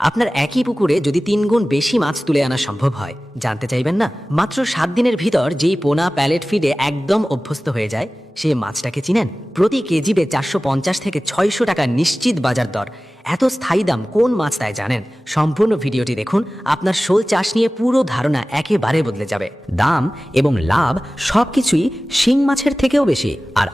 আপনার একই পুকুরে যদি তিন গুণ বেশি মাছ তুলে আনা সম্ভব হয়, জানতে চাইবেন না? মাত্র সাত দিনের ভিতর যেই পোনা প্যালেট ফিডে একদম অভ্যস্ত হয়ে যায় সে মাছটাকে চিনেন? প্রতি কেজিতে চারশো পঞ্চাশ থেকে ছয়শো টাকা নিশ্চিত বাজার দর। এত স্থায়ী দাম কোন মাছ তাই জানেন? সম্পূর্ণ ভিডিওটি দেখুন, আপনার শোল চাষ নিয়ে পুরো ধারণা একেবারে বদলে যাবে। দাম এবং লাভ সবকিছুই শিং মাছের থেকেও বেশি। আর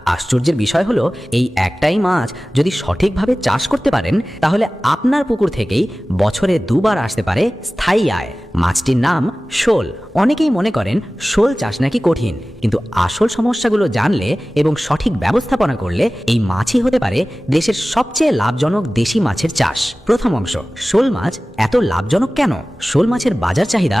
আশ্চর্যের বিষয় হলো, এই একটাই মাছ যদি সঠিকভাবে চাষ করতে পারেন, তাহলে আপনার পুকুর থেকেই বছরে দুবার আসতে পারে স্থায়ী আয়। মাছটির নাম শোল। অনেকেই মনে করেন শোল চাষ নাকি কঠিন, কিন্তু আসল সমস্যাগুলো জানলে এবং সঠিক ব্যবস্থাপনা করলে এই মাছই হতে পারে দেশের সবচেয়ে লাভজনক দেশি মাছের চাষ। প্রথম অংশ, শোল মাছ এত লাভজনক কেন? শোল মাছের বাজার চাহিদা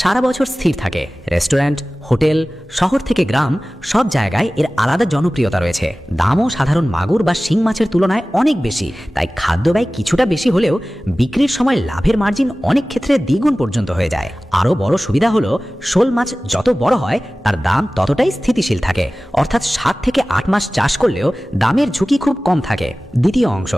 সারা বছর স্থির থাকে। রেস্টুরেন্ট, হোটেল, শহর থেকে গ্রাম, সব জায়গায় এর আলাদা জনপ্রিয়তা রয়েছে। দামও সাধারণ মাগুর বা শিং মাছের তুলনায় অনেক বেশি, তাই খাদ্য ব্যয় কিছুটা বেশি হলেও বিক্রির সময় লাভের মার্জিন অনেক ক্ষেত্রে দ্বিগুণ পর্যন্ত হয়ে যায়। আরও বড় সুবিধা হলো, শোল মাছ যত বড় হয়, তার দাম ততটাই স্থিতিশীল থাকে। অর্থাৎ সাত থেকে আট মাস চাষ করলেও দামের ঝুঁকি খুব কম থাকে। দ্বিতীয় অংশ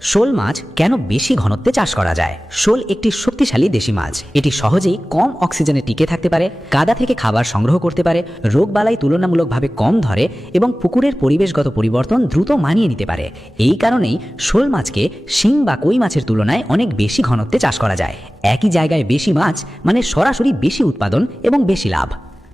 শোল মাছ কেন বেশি ঘনত্বে চাষ করা যায়? শোল একটি শক্তিশালী দেশি মাছ। এটি সহজেই কম অক্সিজেনে টিকে থাকতে পারে, কাদা থেকে খাবার সংগ্রহ করতে পারে রোগবালাই তুলনামূলকভাবে কম ধরে এবং পুকুরের পরিবেশগত পরিবর্তন দ্রুত মানিয়ে নিতে পারে। এই কারণেই শোল মাছকে শিং বা কই মাছের তুলনায় অনেক বেশি ঘনত্বে চাষ করা যায়। একই জায়গায় বেশি মাছ মানে সরাসরি বেশি উৎপাদন এবং বেশি লাভ।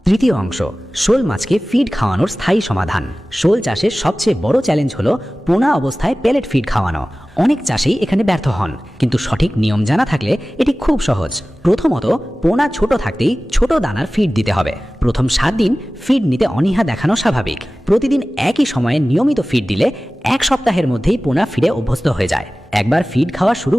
তৃতীয় অংশ, শোল মাছকে ফিড খাওয়ানোর স্থায়ী সমাধান। শোল চাষের সবচেয়ে বড় চ্যালেঞ্জ হলো পোনা অবস্থায় পেলেট ফিড খাওয়ানো। অনেক চাষেই এখানে ব্যর্থ হন। কিন্তু সঠিক নিয়ম জানা থাকলে এটি খুব সহজ। প্রথমত, পোনা ছোট থাকতেই ছোট দানার ফিড দিতে হবে। প্রথম সাত দিন ফিড নিতে অনীহা দেখানো স্বাভাবিক। প্রতিদিন একই সময়ে নিয়মিত ফিড দিলে এক সপ্তাহের মধ্যেই পোনা ফিডে অভ্যস্ত হয়ে যায়। একবার ফিড খাওয়া শুরু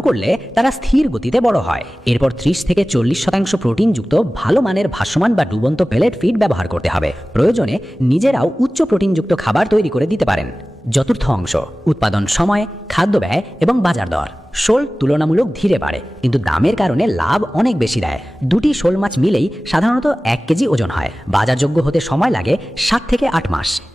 করলে তারা স্থির গতিতে বড় হয়। এরপর ত্রিশ থেকে চল্লিশ শতাংশ প্রোটিনযুক্ত ভালো মানের ভাসমান বা ডুবন্ত পেলেট ফিড ব্যবহার করতে হবে। প্রয়োজনে নিজেরাও উচ্চ প্রোটিনযুক্ত খাবার তৈরি করে দিতে পারেন। চতুর্থ অংশ উৎপাদন সময় খাদ্য ব্যয় এবং বাজার দর। শোল তুলনামূলক ধীরে বাড়ে, কিন্তু দামের কারণে লাভ অনেক বেশি দেয়। দুটি শোল মাছ মিলেই সাধারণত এক কেজি ওজন হয়। বাজারযোগ্য হতে সময় লাগে সাত থেকে আট মাস।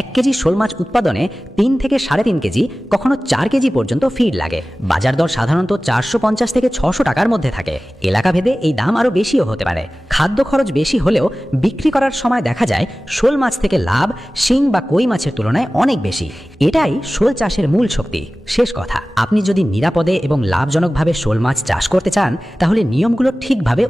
এক কেজি শোল মাছ উৎপাদনে তিন থেকে সাড়ে তিন কেজি, কখনো চার কেজি পর্যন্ত ফিড লাগে। বাজার দর সাধারণত চারশো পঞ্চাশ থেকে ছশো টাকার মধ্যে থাকে। এলাকা ভেদে এই দাম আরও বেশিও হতে পারে। খাদ্য খরচ বেশি হলেও বিক্রি করার সময় দেখা যায় শোল মাছ থেকে লাভ শিং বা কই মাছের তুলনায় অনেক বেশি। এটাই শোল চাষের মূল শক্তি। শেষ কথা, আপনি যদি নিরাপদে এবং লাভজনকভাবে শোল মাছ চাষ করতে চান, তাহলে নিয়মগুলো ঠিকভাবে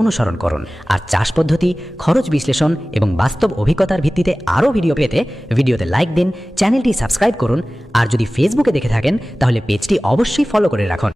অনুসরণ করুন। আর চাষ পদ্ধতি, খরচ বিশ্লেষণ এবং বাস্তব অভিজ্ঞতার ভিত্তিতে আরও ভিডিও পেতে ভিডিওতে লাইক দিন, চ্যানেলটি সাবস্ক্রাইব করুন। আর যদি ফেসবুকে দেখে থাকেন, তাহলে পেজটি অবশ্যই ফলো করে রাখুন।